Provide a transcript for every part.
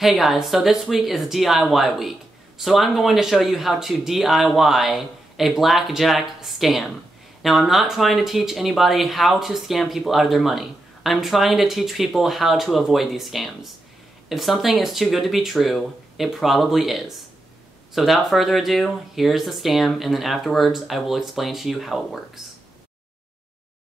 Hey guys, so this week is DIY week. So I'm going to show you how to DIY a blackjack scam. Now I'm not trying to teach anybody how to scam people out of their money. I'm trying to teach people how to avoid these scams. If something is too good to be true, it probably is. So without further ado, here's the scam and then afterwards I will explain to you how it works.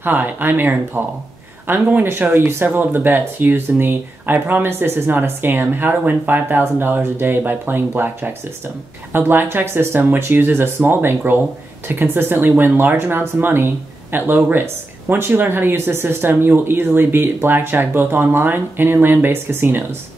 Hi, I'm Aaron Paul. I'm going to show you several of the bets used in the I promise this is not a scam, how to win $5,000 a day by playing blackjack system. A blackjack system which uses a small bankroll to consistently win large amounts of money at low risk. Once you learn how to use this system, you will easily beat blackjack both online and in land-based casinos.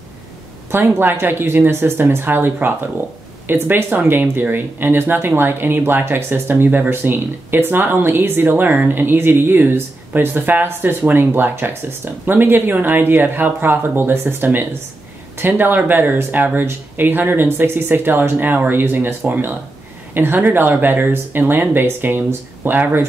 Playing blackjack using this system is highly profitable. It's based on game theory, and is nothing like any blackjack system you've ever seen. It's not only easy to learn and easy to use, but it's the fastest winning blackjack system. Let me give you an idea of how profitable this system is. $10 bettors average $866 an hour using this formula. And $100 bettors in land-based games will average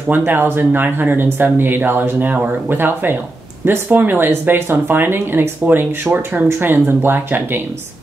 $1,978 an hour without fail. This formula is based on finding and exploiting short-term trends in blackjack games.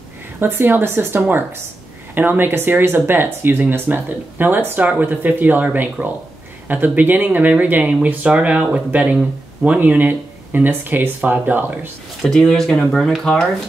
Let's see how the system works and I'll make a series of bets using this method. Now let's start with a $50 bankroll. At the beginning of every game, we start out with betting one unit, in this case $5. The dealer is going to burn a card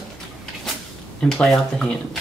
and play out the hand.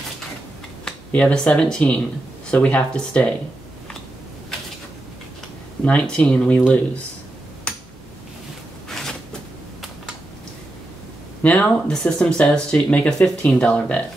We have a 17, so we have to stay. 19, we lose. Now, the system says to make a $15 bet.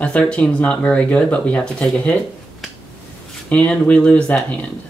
A 13 is not very good, but we have to take a hit. And we lose that hand.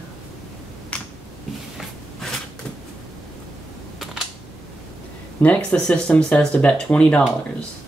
Next, the system says to bet $20.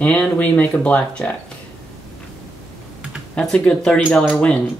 And we make a blackjack. That's a good $30 win.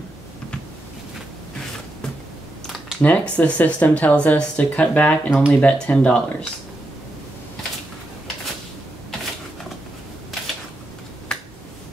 Next, the system tells us to cut back and only bet $10.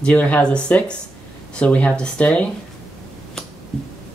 Dealer has a 6, so we have to stay.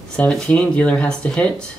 17, dealer has to hit.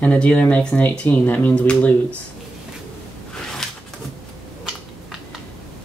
And the dealer makes an 18, that means we lose.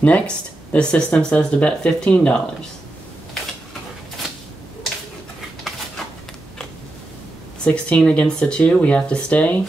Next, the system says to bet $15. Sixteen against a two, we have to stay.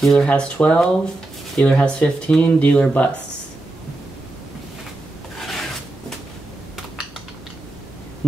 Dealer has 12, dealer has 15, dealer busts.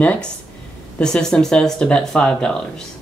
Next, the system says to bet $5.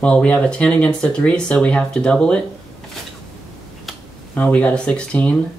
Well, we have a 10 against a 3, so we have to double it. Oh, we got a 16.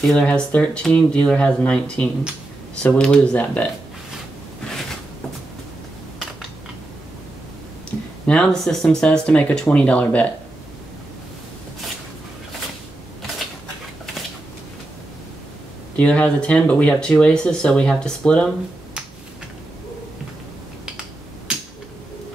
Dealer has 13, dealer has 19. So we lose that bet. Now the system says to make a $20 bet. Dealer has a 10, but we have two aces, so we have to split them.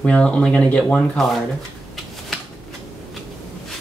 We're only going to get one card.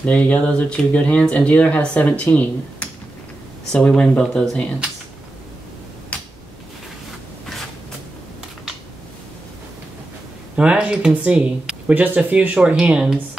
There you go, those are two good hands. And dealer has 17, so we win both those hands. Now as you can see, with just a few short hands,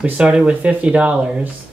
we started with $50,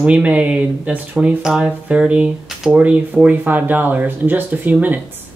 we made, that's 25, 30, 40, 45 dollars in just a few minutes.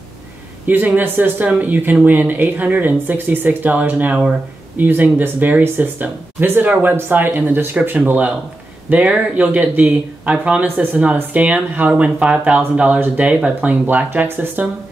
Using this system, you can win $866 an hour using this very system. Visit our website in the description below. There, you'll get the I promise this is not a scam, how to win $5,000 a day by playing blackjack system,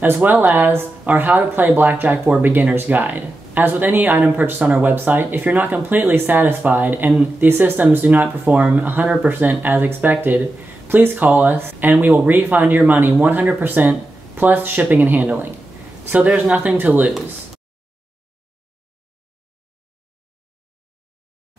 as well as our how to play blackjack for beginners guide. As with any item purchased on our website, if you're not completely satisfied and these systems do not perform 100% as expected, please call us and we will refund your money 100% plus shipping and handling. So there's nothing to lose.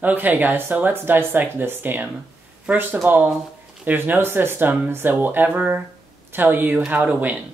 Okay guys, so let's dissect this scam. First of all, there's no systems that will ever tell you how to win.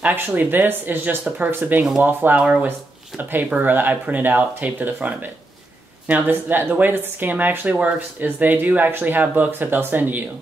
Actually, this is just the perks of being a wallflower with a paper that I printed out taped to the front of it. Now, this, that, the way this scam actually works is they do actually have books that they'll send to you,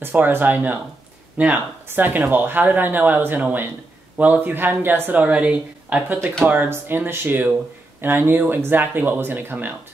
as far as I know. Now, second of all, how did I know I was going to win? Well, if you hadn't guessed it already, I put the cards in the shoe, and I knew exactly what was going to come out.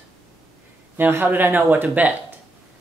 Now, how did I know what to bet?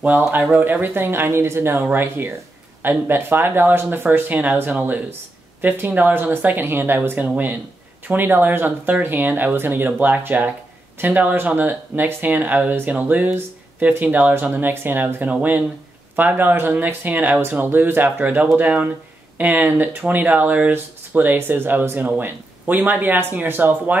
Well, I wrote everything I needed to know right here. I bet $5 on the first hand I was going to lose. $15 on the second hand I was going to win. $20 on the third hand I was going to get a blackjack. $10 on the next hand I was going to lose. $15 on the next hand I was going to win. $5 on the next hand I was going to lose after a double down. And $20 split aces I was going to win. Well, you might be asking yourself, why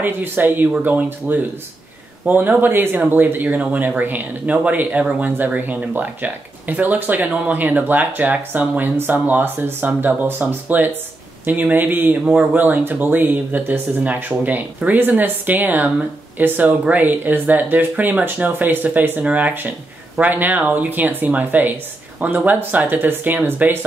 did you say you were going to lose? Well, nobody is going to believe that you're going to win every hand. Nobody ever wins every hand in blackjack. If it looks like a normal hand of blackjack, some wins, some losses, some doubles, some splits, then you may be more willing to believe that this is an actual game. The reason this scam is so great is that there's pretty much no face-to-face -face interaction. Right now, you can't see my face. On the website that this scam is based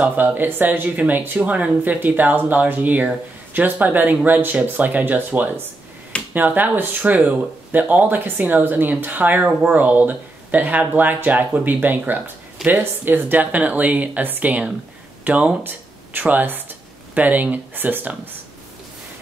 off of, it says you can make $250,000 a year just by betting red chips like I just was. Now, if that was true, that all the casinos in the entire world that had blackjack would be bankrupt. This is definitely a scam. Don't trust betting systems.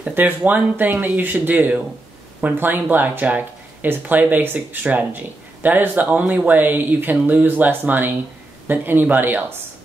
If there's one thing that you should do when playing blackjack is play basic strategy. That is the only way you can lose less money than anybody else.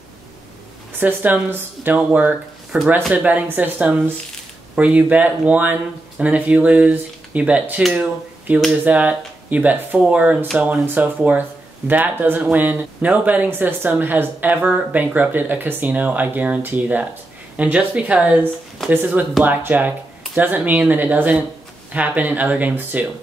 Systems don't work. Progressive betting systems where you bet one and then if you lose, you bet two. If you lose that, you bet four and so on and so forth. That doesn't win. No betting system has ever bankrupted a casino, I guarantee that. And just because this is with blackjack doesn't mean that it doesn't happen in other games too.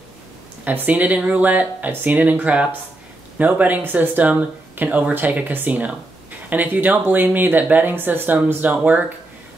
I've seen it in roulette, I've seen it in craps. No betting system can overtake a casino. And if you don't believe me that betting systems don't work,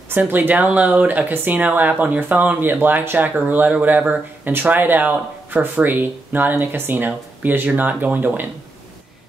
simply download a casino app on your phone, be it blackjack or roulette or whatever, and try it out for free, not in a casino, because you're not going to win.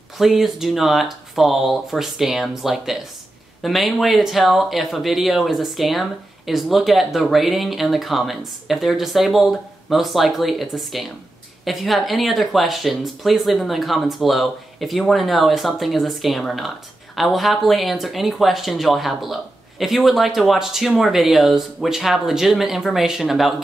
Please do not fall for scams like this. The main way to tell if a video is a scam is look at the rating and the comments. If they're disabled, most likely it's a scam. If you have any other questions, please leave them in the comments below if you want to know if something is a scam or not. I will happily answer any questions y'all have below. If you would like to watch two more videos which have legitimate information about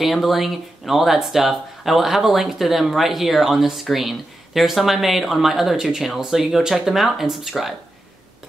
gambling and all that stuff, I will have a link to them right here on this screen. There are some I made on my other two channels, so you can go check them out and subscribe.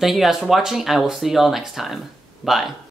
Thank you guys for watching. I will see you all next time. Bye.